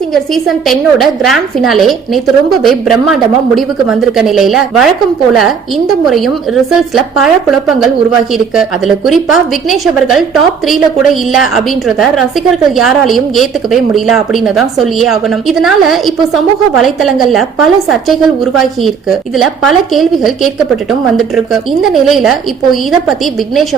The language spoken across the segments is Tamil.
சிங்கர் சீசன் டென்னோட கிராண்ட் பினாலே நேத்து ரொம்பவே பிரம்மாண்டமா முடிவுக்கு வந்திருக்க நிலையில வழக்கம் போல இந்த முறையும் ரிசல்ட்ஸ்ல பல குழப்பங்கள் உருவாகி இருக்கு. அதுல குறிப்பா விக்னேஷ் அவர்கள் டாப் த்ரீல கூட இல்ல அப்படின்றத ரசிகர்கள் யாராலையும் ஏத்துக்கவே முடியல அப்படின்னு தான் சொல்லியே ஆகணும். இதனால இப்போ சமூக வலைத்தளங்கள்ல பல சர்ச்சைகள் உருவாகி இருக்கு. இதுல பல கேள்விகள் கேட்கப்பட்டுட்டும் வந்துட்டு இருக்கு இந்த நிலையில இப்போ இத பத்தி விக்னேஷ்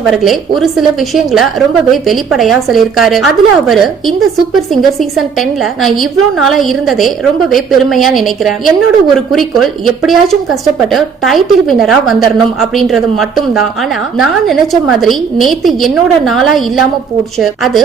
அவர்களே ஒரு சில விஷயங்களை ரொம்பவே வெளிப்படையா சொல்லியிருக்காரு. அதுல அவரு இந்த சூப்பர் சிங்கர் சீசன் டென்ல நான் இவ்வளவு நாளா இருந்ததே ரொம்பவே பெருமையா நினைக்கிறேன். என்னோட ஒரு குறிக்கோள் எப்படியாச்சும் கஷ்டப்பட்டு டைட்டில் வினரா வந்துடணும் அப்படின்றது மட்டும்தான். ஆனா நான் நினைச்ச மாதிரி நேத்து என்னோட நாளா இல்லாம போச்சு. அது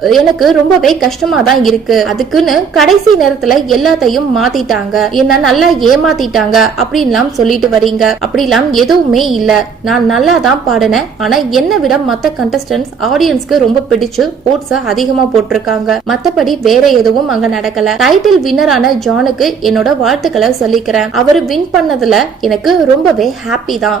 எனக்கு ரொம்பவே கஷ்டமா தான் இருக்கு. அதுக்குன்னு கடைசி நேரத்துல எல்லாத்தையும் மாத்திட்டாங்க. என்ன நல்லா ஏமாத்திட்டாங்க அப்படின்லாம் சொல்லிட்டு வரீங்க. அப்படிலாம் எதுவுமே இல்ல. நான் நல்லா தான் பாடினேன். ஆனா என்னை விட மத்த கண்டஸ்டன்ஸ் ஆடியன்ஸ்க்கு ரொம்ப பிடிச்சு ஓட்ஸ அதிகமா போட்டிருக்காங்க. மத்தபடி வேற எதுவும் அங்க நடக்கல. டைட்டில் வின்னரான ஜானுக்கு என்னோட வாழ்த்துக்களை சொல்லிக்கிறேன். அவர் வின் பண்ணதுல எனக்கு ரொம்பவே ஹாப்பி தான்.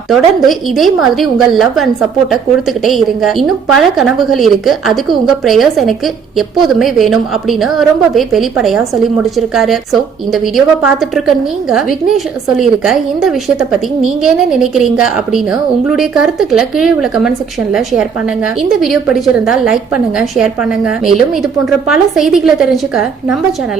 தொடர்ந்து இதே மாதிரி உங்க லவ் அண்ட் சப்போர்ட்டை கொடுத்துக்கிட்டே இருங்க. இன்னும் பல கனவுகள் இருக்கு. அதுக்கு உங்க பிரேயர்ஸ் எனக்கு எப்போதுமே வேணும் அப்படின்னு ரொம்பவே வெளிப்படையா சொல்லி முடிச்சிருக்காரு. சோ இந்த வீடியோவை பார்த்துட்டு இருக்க நீங்க விக்னேஷ் சொல்லியிருக்க இந்த விஷயத்த பத்தி நீங்க என்ன நினைக்கிறீங்க அப்படின்னு உங்களுடைய கருத்துக்களை கீழே உள்ள கமெண்ட் செக்ஷன்ல ஷேர் பண்ணுங்க. இந்த வீடியோ பிடிச்சிருந்தா லைக் பண்ணுங்க ஷேர் பண்ணுங்க. மேலும் இது போன்ற பல செய்திகளை தெரிஞ்சுக்க நம்ம சேனலை